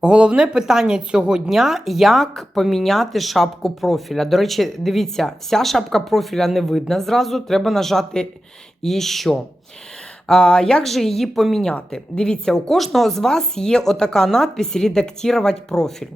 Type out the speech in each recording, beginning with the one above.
Головне питання цього дня як поміняти шапку профіля. До речі, дивіться, вся шапка профіля не видна зразу, треба нажати «Іще». А, як же її поміняти? Дивіться, у кожного з вас є отака надпись «Редактувати профіль».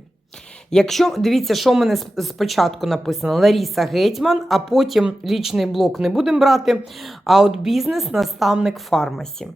Якщо дивіться, що в мене спочатку написано Ларіса Гетьман, а потім лічний блок не будемо брати, а от бізнес, наставник фармасі.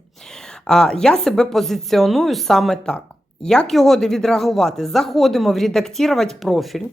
А, я себе позиціоную саме так. Як його відреагувати? Заходимо в редактувати профіль.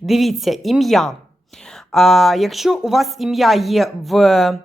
Дивіться, ім'я. А, якщо у вас ім'я є в, е,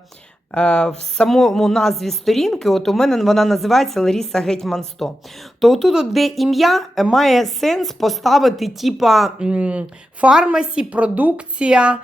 в самому назві сторінки, от у мене вона називається Ларіса Гетьман 100, то отут, от, де ім'я, е, має сенс поставити типа фармасі, продукція,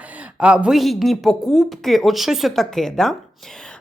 вигідні покупки, от щось отаке. Да?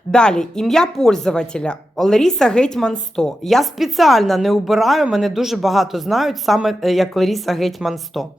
Далі, ім'я пользователя Лариса Гетьман 100. Я спеціально не обираю, мене дуже багато знають саме е, як Лариса Гетьман 100.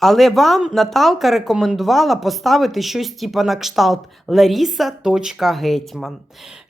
Але вам Наталка рекомендувала поставити щось типу на кшталт Larisa.Гетьман.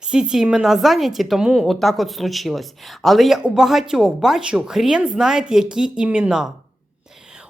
Всі ці імена зайняті, тому отак от случилось. Але я у багатьох бачу, хрен знає, які імена.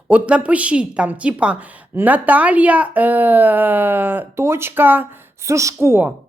От напишіть там, типа Наталія е, точка Сушко.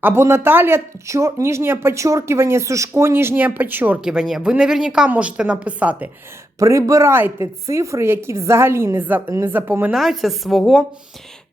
Або Наталья, нижнє подчеркивание, Сушко, нижнє подчеркивание. Ви наверняка можете написати. Прибирайте цифри, які взагалі не, за, не запоминаються з свого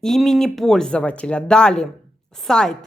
імені пользователя. Далі, сайт.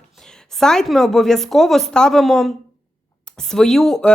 Сайт ми обов'язково ставимо свою е,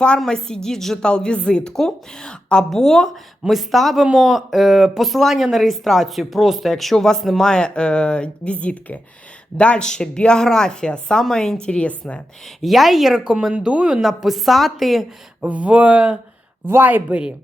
Pharmacy Digital візитку, або ми ставимо е, посилання на реєстрацію, просто якщо у вас немає е, візитки. Далі, біографія, саме інтересне. Я її рекомендую написати в Вайбері.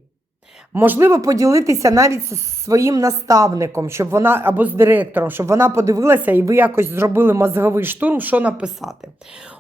Можливо, поділитися навіть зі своїм наставником, щоб вона або з директором, щоб вона подивилася і ви якось зробили мозговий штурм, що написати.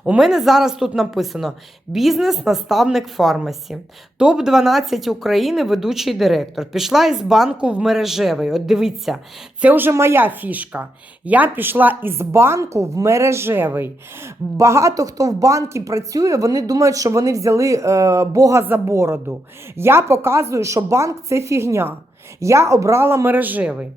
У мене зараз тут написано бізнес-наставник фармасі, топ-12 України, ведучий директор. Пішла із банку в мережевий. От дивіться, це вже моя фішка. Я пішла із банку в мережевий. Багато хто в банку працює, вони думають, що вони взяли е, Бога за бороду. Я показую, що банк це фігня. Я обрала мережевий.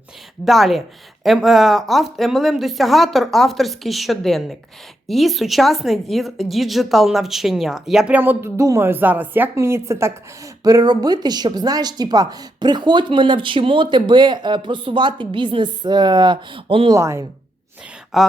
Далі, М- е, MLM-досягатор, авторський щоденник і сучасне діджитал навчання. Я прямо думаю зараз, як мені це так переробити, щоб, знаєш, типа, приходь, ми навчимо тебе е, просувати бізнес е, онлайн.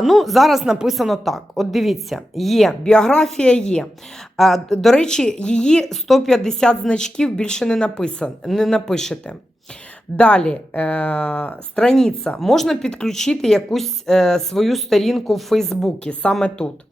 Ну, зараз написано так. От дивіться, є, біографія є. До речі, її 150 значків більше не, написан, не напишете. Далі, е, страниця. Можна підключити якусь е, свою сторінку в Фейсбуці, саме тут.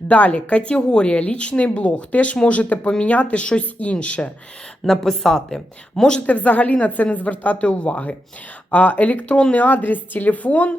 Далі, категорія, лічний блог. Теж можете поміняти щось інше написати. Можете взагалі на це не звертати уваги. Електронний адрес, телефон.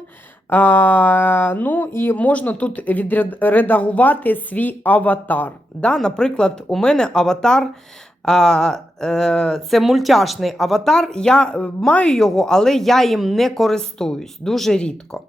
А, ну і можна тут відредагувати свій аватар. Да? Наприклад, у мене аватар. А, е, це мультяшний аватар. Я е, маю його, але я їм не користуюсь дуже рідко.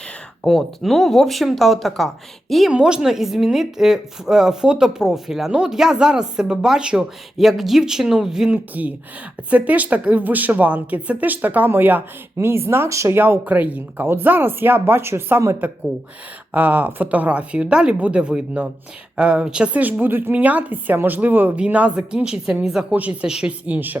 От, ну, в общем-то, отака. І можна і змінити е, е, фото профіля. Ну, от я зараз себе бачу як дівчину в вінки. Це теж так в вишиванки. Це теж така моя мій знак, що я українка. От зараз я бачу саме таку а, фотографію. Далі буде видно. Е, часи ж будуть мінятися, можливо, війна закінчиться, мені захочеться щось інше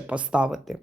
поставити.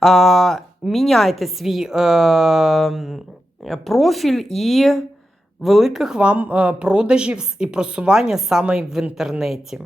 А, міняйте свій е, профіль і великих вам е, продажів і просування саме в інтернеті.